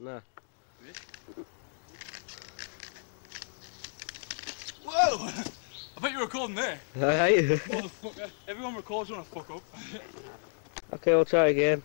Nah. Whoa! I bet you're recording there. Motherfucker. Everyone records when I fuck up. okay, we'll try again.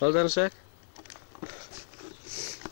Hold on a sec.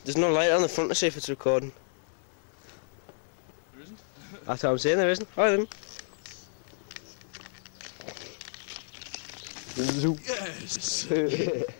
There's no light on the front to see if it's recording. There isn't? That's what I'm saying, there isn't. Alright then. Yes!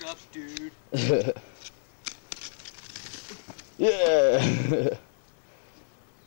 Shops, dude. yeah.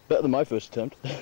Better than my first attempt. Yeah,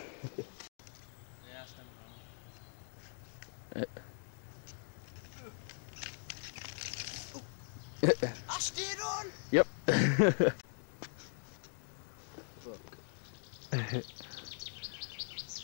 I stayed on! Yep.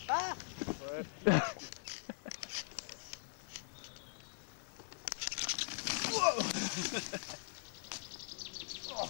Ah! Whoa! oh,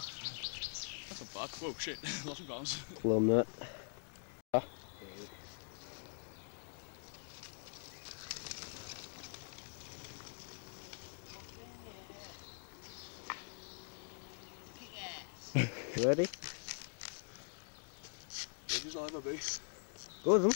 that's a bug. Whoa, shit. Lost some balance. Plum nut. You ready? Just not my base. Go with them.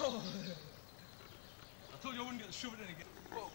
Oh. I told you I wouldn't get the shove it in again. Whoa.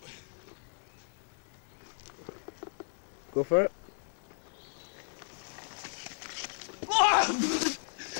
Go for it. Ah,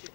shit.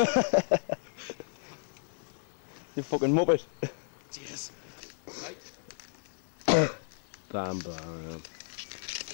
You fucking muppet. Cheers. Right. Bam bam.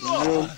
Oh.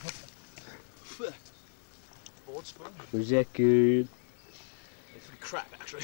Board spun. Was that good? It's pretty crap, actually.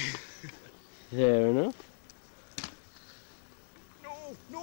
Fair enough. no, no!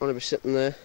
I want to be sitting there.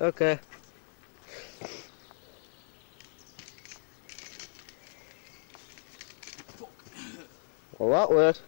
Okay. Well, that worked.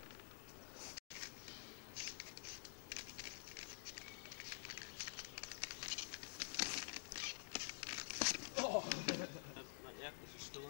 Oh. Not yet, this is still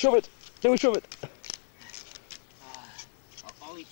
shove it. Do we shove it? I'll eat.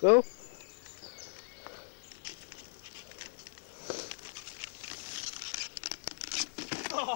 Go.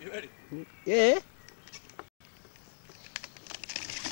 You ready? Yeah.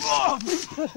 Oh!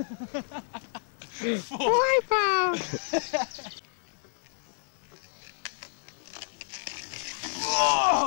Oh!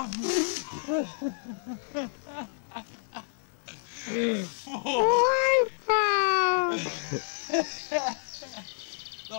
that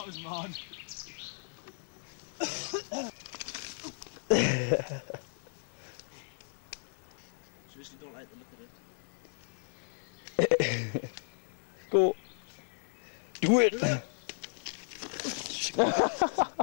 was mad. Seriously, don't like the look of it. Go. Do it.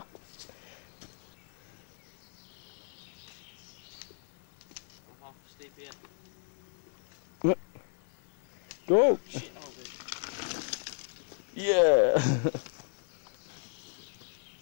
Go. Yeah.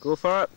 Go for it.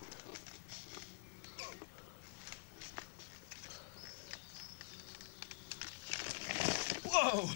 Whoa!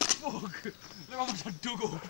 Fuck! Look how much I dug up!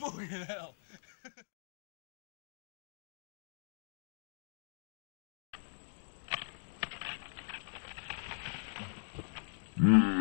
Fucking hell.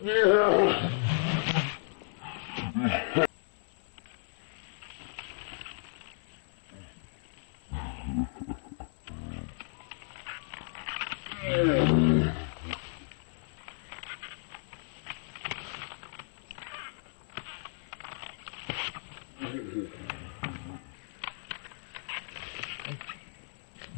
Yeah.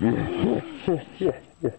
Yeah, yeah, yeah.